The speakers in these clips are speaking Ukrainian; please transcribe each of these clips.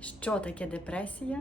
що таке депресія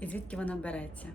і звідки вона береться.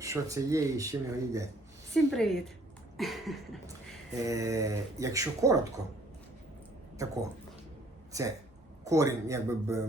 Що це є і з чим його їдять? Всім привіт! Е, якщо коротко, тако, це корінь, якби б, е,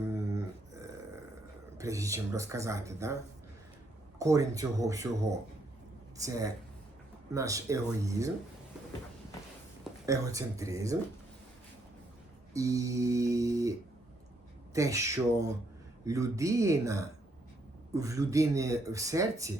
прежде чим розказати, да? корінь цього всього це наш егоїзм, егоцентризм і те, що людина в людини в серці,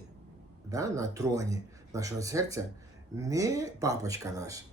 да, на троні нашого серця, не папочка наш,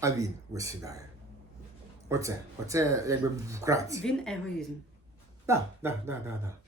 а він висідає. Оце, оце якби вкратце. Він егоїзм. Так, так, так, так.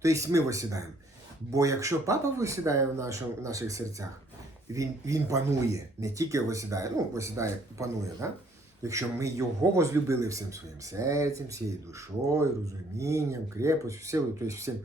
Тобто ми висідаємо. Бо якщо папа висідає в, нашому, в наших серцях, він, він панує, не тільки висідає, ну, висідає, панує, да? Якщо ми його возлюбили всім своїм серцем, всією душою, розумінням, крепостю, силою, тобто всім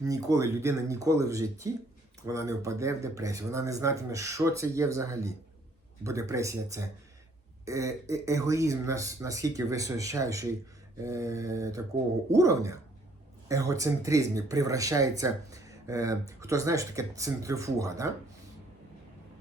ніколи, людина ніколи в житті вона не впаде в депресію, вона не знатиме, що це є взагалі. Бо депресія це е- е- егоїзм нас, наскільки височайший е- такого уровня, егоцентризм превращається. Е- хто знає, що таке центрифуга, да?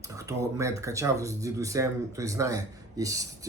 хто мед качав з дідусем, той знає,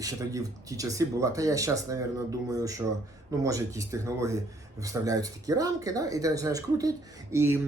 ще тоді в ті часи була. Та я зараз, мабуть, думаю, що ну, може якісь технології вставляють в такі рамки, да? і ти починаєш крутити, і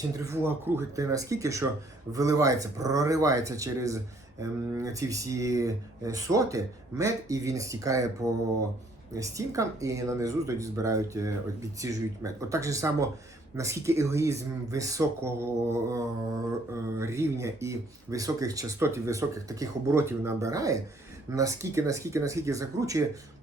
центрифуга крутить ти наскільки, що виливається, проривається через ем, ці всі е, соти мед, і він стікає по стінкам, і на низу тоді збирають, е, відсіжують мед. От так же само. Наскільки егоїзм високого е, рівня і високих частот, і високих таких оборотів набирає, наскільки, наскільки, наскільки закручує,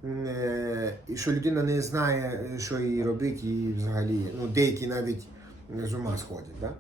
е, що людина не знає, що їй робити, і взагалі, ну, деякі навіть з ума сходять. Да?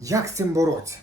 Як з цим боротися?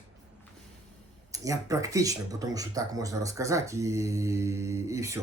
Як практично, тому що так можна розказати і, і все.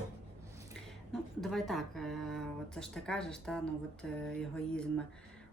Ну, давай так, е, це ж ти кажеш, та, ну, от, е, егоїзм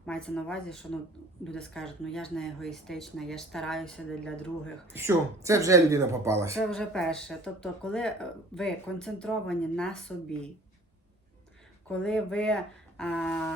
мається на увазі, що ну, люди скажуть, ну я ж не егоїстична, я ж стараюся для- других. Все, це вже людина попалася. Це вже перше. Тобто, коли е, ви концентровані на собі, коли ви,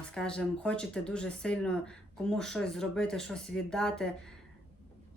скажімо, хочете дуже сильно комусь щось зробити, щось віддати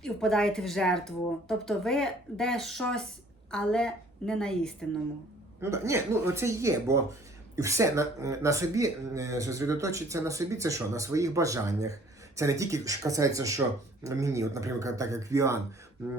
і впадаєте в жертву. Тобто ви десь щось, але не на істинному. Ну. Ні, ну це є, бо все на, на собі е, зосередоточиться на собі, це що? На своїх бажаннях. Це не тільки що касається, що мені, от, наприклад, так як Віан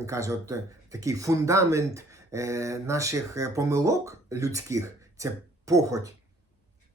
каже, от е, такий фундамент е, наших е, помилок людських це похоть,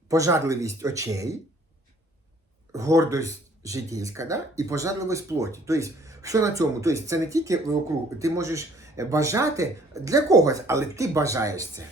пожадливість очей, гордость житейська, да? і пожадливість плоті. Тобто, що на цьому? Тобто, це не тільки округ, ти можеш е, бажати для когось, але ти бажаєш це.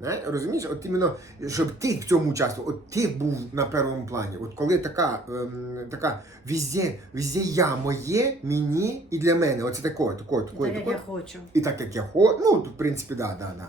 Не? Розумієш, от іменно, щоб ти в цьому участвував, от ти був на першому плані. От коли така, ем, така везде, везде я моє, мені і для мене. Оце такое, такое, такое, так, як я хочу. І так як я хочу, ну, в принципі, да, да, да.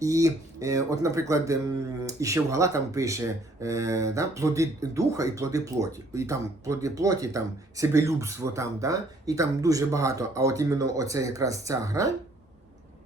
І е, от, наприклад, ем, і ще в Гала там пише е, да, плоди духа і плоди плоті. І там плоди плоті, там себелюбство, там, да, і там дуже багато. А от іменно оце якраз ця грань,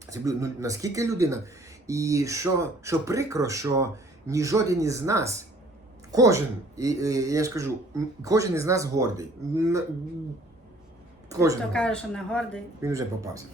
це ну, наскільки людина. І що, що прикро, що ні жоден із нас, кожен, і, і я ж кажу, кожен із нас гордий. Кожен. Хто каже, що не гордий, Він вже попався.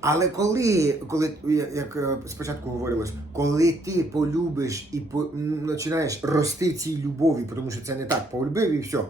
Але коли, коли як е, спочатку говорилось, коли ти полюбиш і по, починаєш рости в цій любові, тому що це не так, полюбив і все,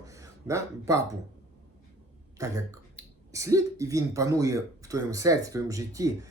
да? папу, так як слід, і він панує в твоєму серці, в твоєму житті,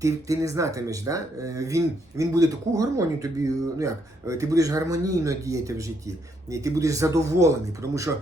ти, ти не знатимеш, да? е, він, він буде таку гармонію тобі, е, ну як, е, ти будеш гармонійно діяти в житті, і ти будеш задоволений, тому що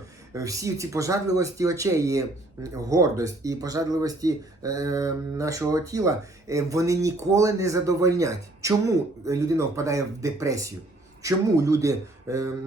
всі ці пожадливості очей, і гордость і пожадливості е, нашого тіла, вони ніколи не задовольнять. Чому людина впадає в депресію? Чому люди,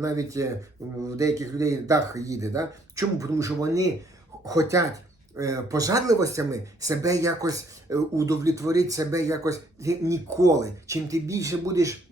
навіть в деяких людей дах їде, да? чому? Тому що вони хочуть пожадливостями себе якось е, удовлетворити, себе якось ніколи. Чим ти більше будеш.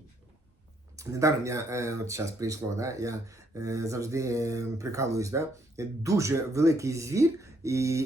Недаром я е, от зараз прийшло, да? я е, завжди е, прикалуюсь, да? дуже великий звір,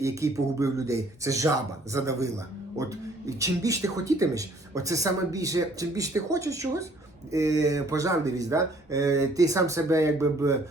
який погубив людей, це жаба задавила. От чим більше ти хотітимеш, оце саме більше, чим більше ти хочеш чогось, е, пожарливість, да, е, ти сам себе якби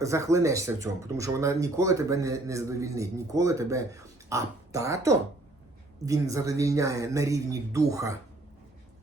захлинешся в цьому, тому що вона ніколи тебе не, задовільнить, ніколи тебе. А тато він задовільняє на рівні духа.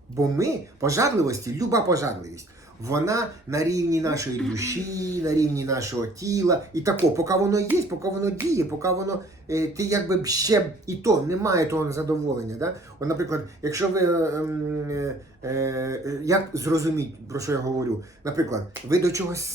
Бо ми, пожадливості, люба пожарливість, вона на рівні нашої душі, на рівні нашого тіла. І тако, поки воно є, поки воно діє, поки воно. е, ти якби ще і то немає того задоволення. Да? От, наприклад, якщо ви. ем, е, е, як зрозуміть, про що я говорю? Наприклад, ви до чогось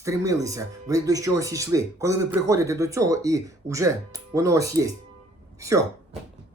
стремилися, ви до чогось йшли. Коли ви приходите до цього і вже воно ось є. Все.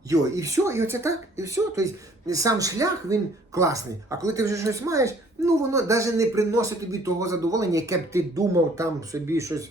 Йо, і все, і оце так, і все. Тобто сам шлях він класний. А коли ти вже щось маєш, ну воно навіть не приносить тобі того задоволення, яке б ти думав там собі щось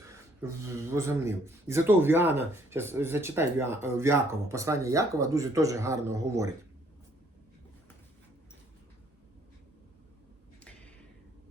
возомнив. І зато Віана, зараз зачитай е, Віакова, послання Якова дуже теж гарно говорить.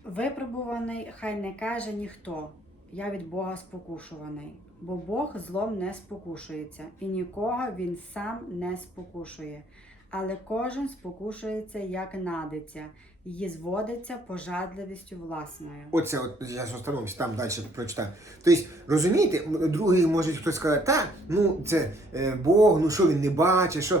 Випробуваний, хай не каже ніхто. Я від Бога спокушуваний, бо Бог злом не спокушується, і нікого він сам не спокушує. Але кожен спокушується, як надиться, і зводиться пожадливістю власною. Оце от я ж остановлюсь, там далі прочитаю. Тобто, розумієте, другий може хтось сказати, та ну це е, Бог, ну що він не бачить, що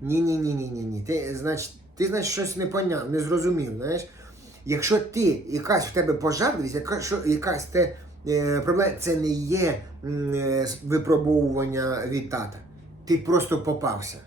ні, ні, ні, ні, ні. Ти значить, ти значить щось не поняв, не зрозумів. Знаєш, якщо ти якась в тебе пожарливість, яка що якась те е, проблема, це не є е, випробовування від тата. Ти просто попався.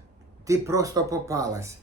Ти просто попалась.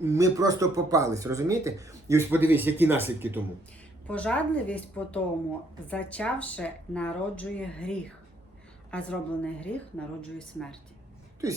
Ми просто попались, розумієте? І ось подивись, які наслідки тому. Пожадливість по тому, зачавши, народжує гріх, а зроблений гріх народжує смерть. Тобто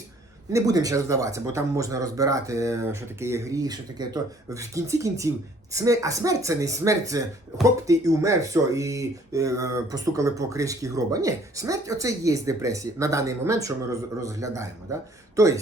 не будемо зараз вдаватися, бо там можна розбирати, е, що таке є гріх, що таке то. В кінці кінців смерть, а смерть це не смерть, це хоп, ти і умер, все, і е, постукали по кришки гроба. Ні, смерть оце є депресія на даний момент, що ми роз, розглядаємо. Да? Тобто,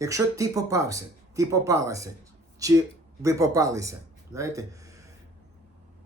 якщо ти попався, ти попалася, чи ви попалися, знаєте,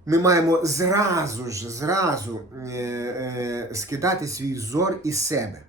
ми маємо зразу ж, зразу е, е, скидати свій взор із себе.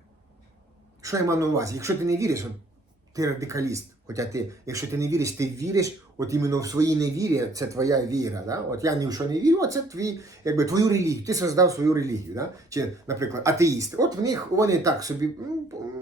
Що я маю на увазі? Якщо ти не віриш, ти радикаліст. Хоча ти, якщо ти не віриш, ти віриш, от іменно в своїй невірі, це твоя віра. Да? От я ні в що не вірю, а це твій, якби, твою релігію. Ти создав свою релігію. Да? Чи, наприклад, атеїсти. От в них вони так собі,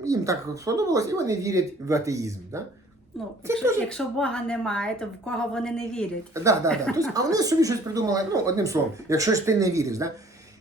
їм так сподобалось, і вони вірять в атеїзм. Да? Ну, Це якщо, дуже- якщо Бога немає, то в кого вони не вірять? Да, да, да. Тобто, а вони собі щось придумали, ну, одним словом, якщо ж ти не віриш, да?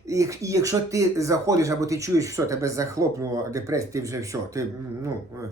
І, якщо ти заходиш або ти чуєш, все, тебе захлопнуло депресія, ти вже все, ти, ну, е,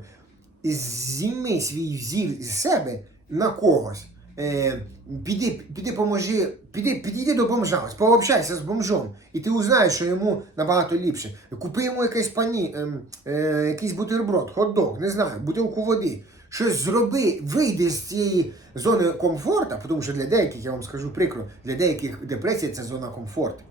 і зніми свій взір з себе на когось. Е, піди, піди поможи, піди, підійди до бомжа, пообщайся з бомжом, і ти узнаєш, що йому набагато ліпше. Купи йому якесь пані, е, е, якийсь бутерброд, хот-дог, не знаю, бутилку води. Щось зроби, вийди з цієї зони комфорту, тому що для деяких, я вам скажу прикро, для деяких депресія це зона комфорту.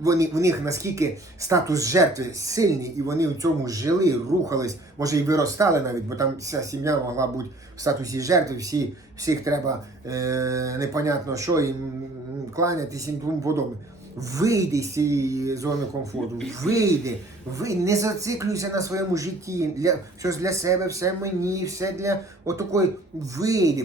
Вони, в них наскільки статус жертви сильний, і вони в цьому жили, рухались, може і виростали навіть, бо там вся сім'я могла бути в статусі жертви, всі, всіх треба е, непонятно що їм кланятись і тому подобне. Вийди з цієї зони комфорту, вийди, ви не зациклюйся на своєму житті. Для щось для себе, все мені, все для отакої. Вийди,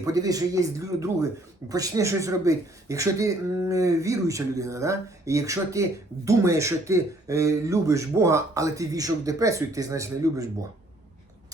подивись, що є дру- друге, почни щось робити. Якщо ти м, віруюча людина, да? і якщо ти думаєш, що ти е, любиш Бога, але ти війшов в депресію, ти значить не любиш Бога.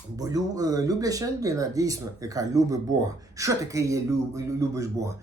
Бо лю, е, любляча людина, дійсно, яка любить Бога. Що таке є лю- любиш Бога?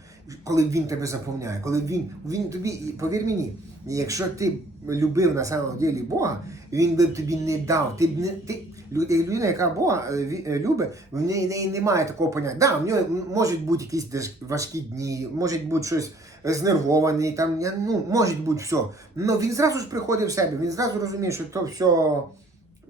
Коли він тебе заповняє, коли він, він тобі, повір мені, якщо ти любив на самом ділі Бога, він би тобі не дав. Ти б не ти людина, яка Бога е, е, любить, в неї, неї немає такого поняття. Да, в нього можуть бути якісь важкі дні, може бути щось знервований, там ну, може бути все. Але він зразу ж приходить в себе, він зразу розуміє, що то все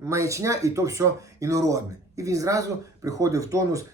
маячня і то все інородне. І він зразу приходить в тонус,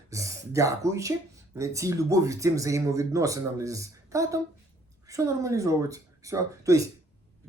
дякуючи цій любові, цим взаємовідносинам з татом, все нормалізовується. Все. Тобто,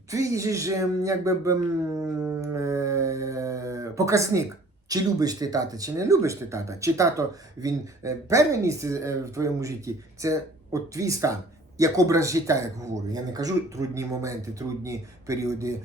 твій ж ем, якби ем, е, показник. Чи любиш ти тата, чи не любиш ти тата, чи тато він е, перше місце е, в твоєму житті, це от твій стан, як образ життя, як говорю. Я не кажу трудні моменти, трудні періоди.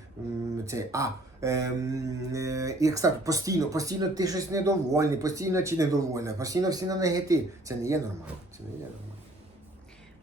Це, а ем, е, як сказати, постійно, постійно ти щось недовольний, постійно чи недовольна, постійно всі на негатив. Це не є нормально. Це не є нормально.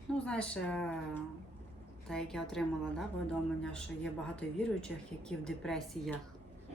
Ну, знаєш, е, як я отримала да, повідомлення, що є багато віруючих, які в депресіях.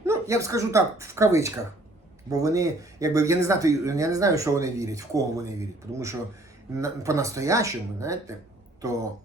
Ну, я б скажу так, в кавичках. Бо вони, якби я не знаю, я не знаю, що вони вірять, в кого вони вірять. Тому що по-настоящему, знаєте, то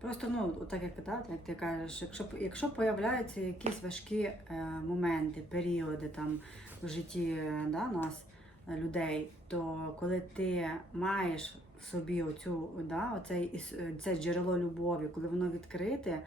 Просто ну, так як да, як ти кажеш, якщо якщо появляються якісь важкі е, моменти, періоди там в житті е, да, нас, е, людей, то коли ти маєш в собі оцю, да, оцей, е, це джерело любові, коли воно відкрите, е,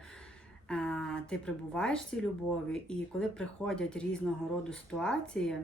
ти прибуваєш в цій любові, і коли приходять різного роду ситуації,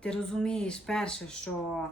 ти розумієш перше, що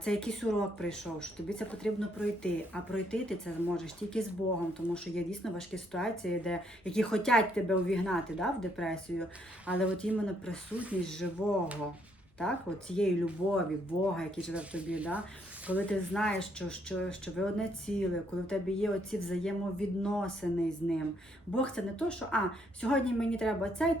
це якийсь урок прийшов, що тобі це потрібно пройти. А пройти ти це зможеш тільки з Богом, тому що є дійсно важкі ситуації, де які хочуть тебе увігнати да, в депресію, але от іменно присутність живого, так, от цієї любові, Бога, який живе в тобі, да, коли ти знаєш, що, що, що ви одне ціле, коли в тебе є оці взаємовідносини з ним. Бог це не то, що а сьогодні мені треба це, і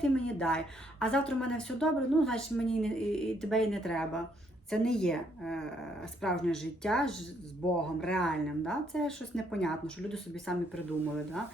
ти мені дай. А завтра в мене все добре, ну значить мені і, і, і тебе і не треба. Це не є е, справжнє життя з Богом, реальним. Да? Це щось непонятне, що люди собі самі придумали. Да?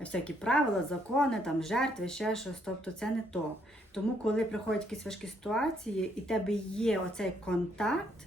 Всякі правила, закони, там, жертви, ще щось. Тобто це не то. Тому, коли приходять якісь важкі ситуації, і тебе є оцей контакт,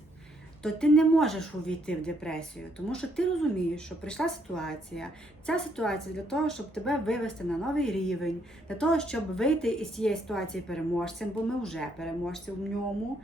то ти не можеш увійти в депресію, тому що ти розумієш, що прийшла ситуація. Ця ситуація для того, щоб тебе вивести на новий рівень, для того, щоб вийти із цієї ситуації переможцем, бо ми вже переможці в ньому.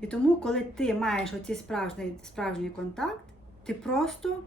І тому, коли ти маєш оці справжній, справжній контакт, ти просто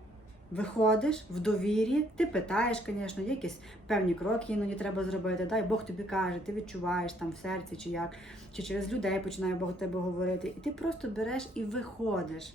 виходиш в довірі, ти питаєш, звісно, якісь певні кроки іноді треба зробити. Дай Бог тобі каже, ти відчуваєш там в серці чи як, чи через людей починає Бог тебе говорити. І ти просто береш і виходиш.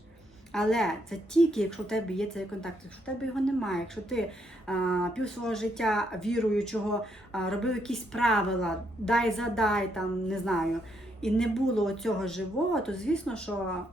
Але це тільки, якщо в тебе є цей контакт, якщо в тебе його немає, якщо ти а, пів свого життя віруючого а, робив якісь правила, дай задай, там не знаю, і не було цього живого, то звісно, що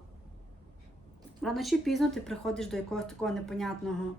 рано чи пізно ти приходиш до якогось такого непонятного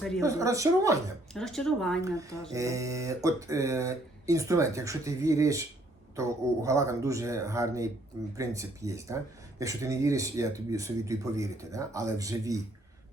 періоду. ну, розчарування. Розчарування теж. Е, от е, інструмент, якщо ти віриш, то у Галатам дуже гарний принцип є. Да? Якщо ти не віриш, я тобі совітую повірити, да? але в живі,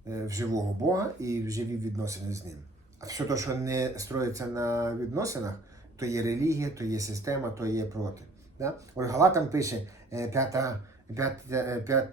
е, в живого Бога і в живі відносини з ним. А все те, що не строїться на відносинах, то є релігія, то є система, то є проти. Да? От Галатам пише п'ята, п'ята,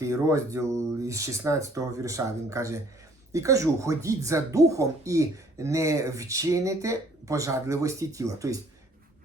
розділ із 16-го вірша, він каже. І кажу, ходіть за духом і не вчините пожадливості тіла. Тобто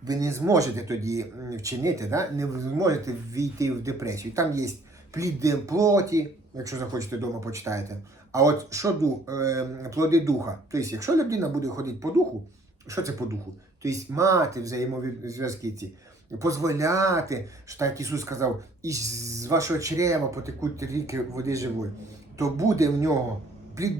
ви не зможете тоді вчинити, да? не зможете війти в депресію. Там є плід плоті, якщо захочете вдома почитаєте. А от що ду, е, плоди духа? Тобто, якщо людина буде ходити по духу, що це по духу? Тобто мати взаємозв'язки ці, дозволяти, що так Ісус сказав, і з вашого чрева потекуть ріки води живої, то буде в нього плід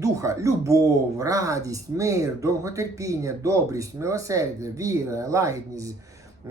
духа, любов, радість, мир, довготерпіння, добрість, милосердя, віра, лагідність,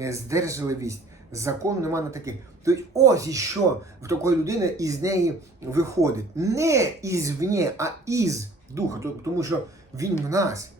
здержливість. Закону нема на таких. Тобто ось і що в такої людини із неї виходить. Не ізвні, а із духа. Тому що він в нас.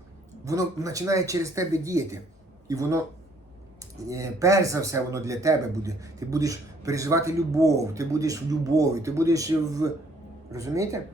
Воно починає через тебе діяти. І воно перш за все воно для тебе буде. Ти будеш переживати любов, ти будеш в любові, ти будеш в. Розумієте?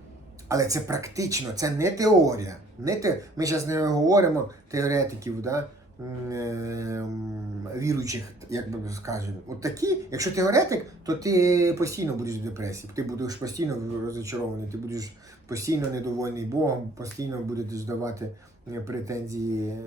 Але це практично, це не теорія. Не те... Ми зараз не говоримо теоретиків, да? ем, віруючих, як би скажемо. От такі, якщо теоретик, то ти постійно будеш в депресії, ти будеш постійно розочарований, ти будеш постійно недовольний Богом, постійно будеш давати е, претензії е,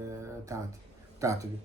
тат, татові.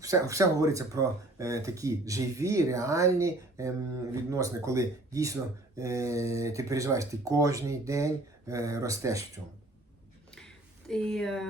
Все, все говориться про е, такі живі, реальні ем, відносини, коли дійсно е, ти переживаєш, ти кожний день е, ростеш в цьому. І е,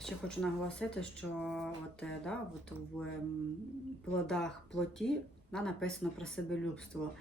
ще хочу наголосити, що от, е, да, от в ем, плодах плоті да, написано про себелюбство.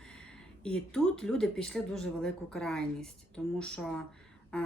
І тут люди пішли в дуже велику крайність, тому що е,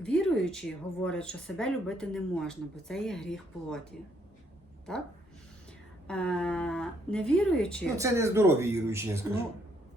віруючі говорять, що себе любити не можна, бо це є гріх плоті. Так? Е, невіруючі. Ну, це не здорові віруючі, я скажу. Ну,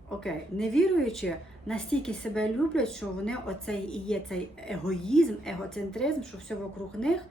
окей, невіруючи, настільки себе люблять, що вони оцей і є цей егоїзм, егоцентризм, що все вокруг них,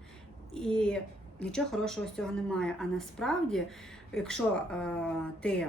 і нічого хорошого з цього немає. А насправді, якщо е, ти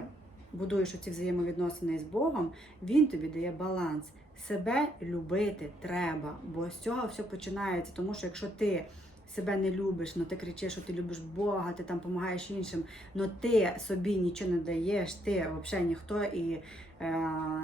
будуєш оці взаємовідносини з Богом, він тобі дає баланс Себе любити треба, бо з цього все починається. Тому що якщо ти себе не любиш, ну ти кричиш, що ти любиш Бога, ти там допомагаєш іншим, але ти собі нічого не даєш, ти взагалі ніхто і е,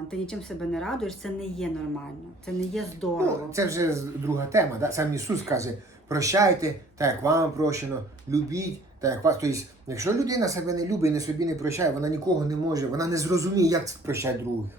ти нічим себе не радуєш, це не є нормально, це не є здорово. Ну, це вже друга тема. Да? Сам Ісус каже, прощайте, так як вам прощено, любіть, так. Тобто, якщо людина себе не любить не собі не прощає, вона нікого не може, вона не зрозуміє, як це прощати других.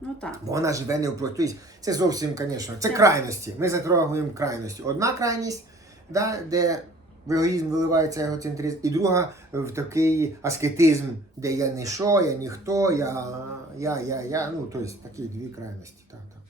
Ну так. Бо вона живе не в про- Тобто, це зовсім, звісно, це крайності. Ми затрагуємо крайності. Одна крайність, да, де в егоїзм виливається егоцентризм, і друга в такий аскетизм, де я ніщо, я ніхто, я, я, я, я. Ну, тобто такі дві крайності. Так, так.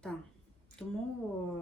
Так. Тому.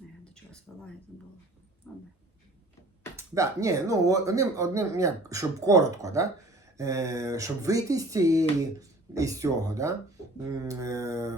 е, Я до чогось вела, я забула. Ладно. Да, ні, ну одним, одним як, щоб коротко, да? Е, щоб вийти з цієї із цього, да? е,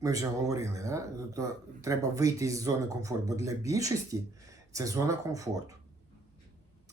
ми вже говорили, да? Тобто треба вийти з зони комфорту, бо для більшості це зона комфорту.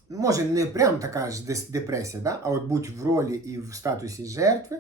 Може, не прям така ж депресія, да? а от будь в ролі і в статусі жертви,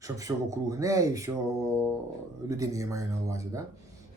щоб все вокруг неї, все людини я маю на увазі, да?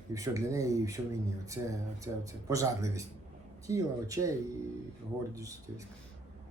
і все для неї, і все мені. Оце, оце, оце пожадливість тіла, очей і гордість житейська.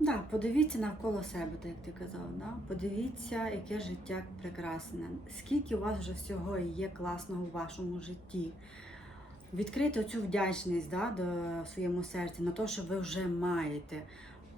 Да, подивіться навколо себе, так як ти казав. Да? Подивіться, яке життя прекрасне. Скільки у вас вже всього є класного у вашому житті. Відкрити цю вдячність да, до своєму серці на те, що ви вже маєте.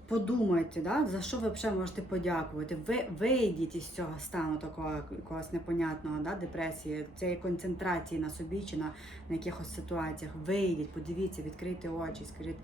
Подумайте, да, за що ви взагалі можете подякувати. Ви вийдіть із цього стану такого якогось непонятного, да, депресії, цієї концентрації на собі чи на, на якихось ситуаціях. Вийдіть, подивіться, відкрийте очі, скажіть,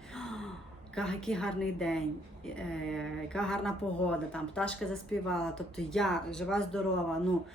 який гарний день, е, яка гарна погода, там пташка заспівала. Тобто я жива, здорова. Ну,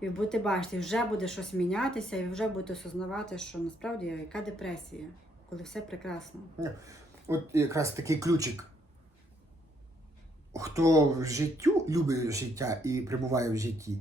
і будете бачити, вже буде щось мінятися, і вже будете осознавати, що насправді яка депресія, коли все прекрасно. От якраз такий ключик. Хто в життю любить життя і перебуває в житті,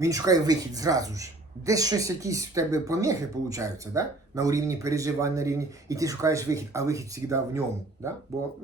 він шукає вихід зразу ж. Десь щось якісь в тебе поміхи получаються, да? на рівні переживань, на рівні, і ти шукаєш вихід, а вихід завжди в ньому. Да? Бо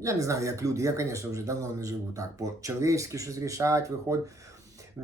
я не знаю, як люди, я, звісно, вже давно не живу так, по-чоловічськи щось рішать, виходить.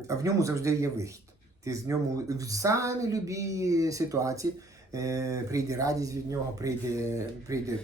А в ньому завжди є вихід. Ти з ньому в самі любі ситуації е, прийде радість від нього, прийде, прийде,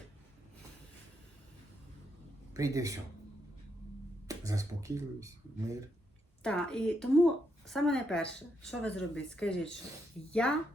прийде все. Заспокійливість, мир. Так, і тому саме найперше, що ви зробите? Скажіть, що я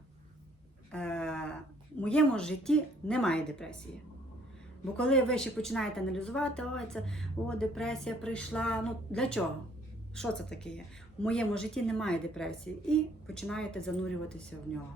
е, в моєму житті немає депресії. Бо коли ви ще починаєте аналізувати, ой, це о, депресія прийшла. Ну для чого? Що це таке є? В моєму житті немає депресії. І починаєте занурюватися в нього.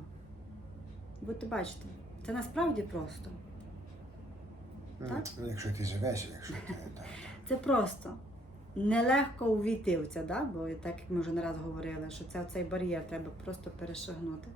Будете бачити, це насправді просто. Так? Ну, якщо ти живеш, якщо ти. Це просто нелегко увійти в це, да? бо так як ми вже не раз говорили, що це цей бар'єр треба просто перешагнути.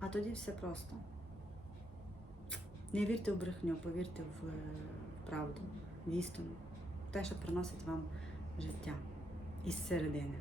А тоді все просто. Не вірте в брехню, повірте в, е, в правду, в істину. Те, що приносить вам життя із середини.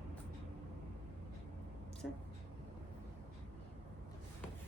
Все.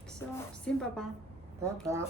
Все, всім па-па. Пока.